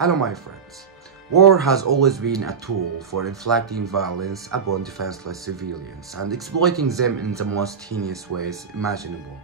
Hello my friends. War has always been a tool for inflicting violence upon defenseless civilians and exploiting them in the most heinous ways imaginable.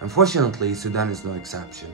Unfortunately, Sudan is no exception.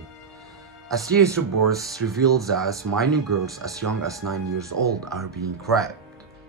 A series of reports reveals that minor girls as young as 9 years old are being raped.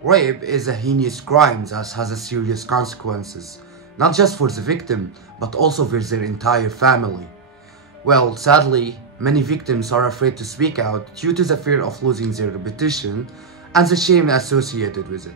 Rape is a heinous crime that has serious consequences, not just for the victim, but also for their entire family. Well, sadly, many victims are afraid to speak out due to the fear of losing their reputation and the shame associated with it.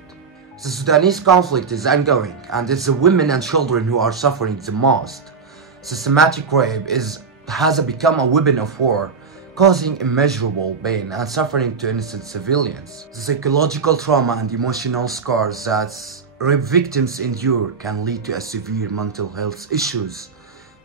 The Sudanese conflict is ongoing and it's the women and children who are suffering the most. Systematic rape is, has become a weapon of war, causing immeasurable pain and suffering to innocent civilians. The psychological trauma and emotional scars that rape victims endure can lead to severe mental health issues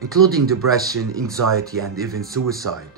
including depression, anxiety, and even suicide.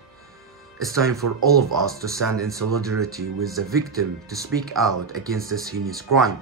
It's time for all of us to stand in solidarity with the victim to speak out against this heinous crime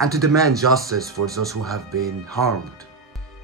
and to demand justice for those who have been harmed.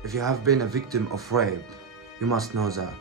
If you have been a victim of rape, you must know that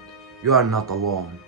you are not alone.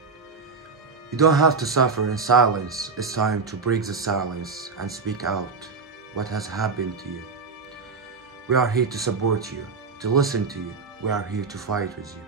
You don't have to suffer in silence. It's time to break the silence and speak out what has happened to you. We are here to support you, to listen to you, we are here to fight with you.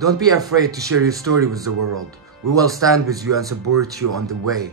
Don't be afraid to share your story with the world. We will stand with you and support you on the way.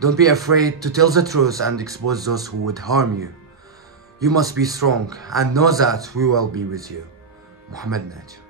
Don't be afraid to tell the truth and expose those who would harm you. You must be strong and know that we will be with you. Muhammad Najem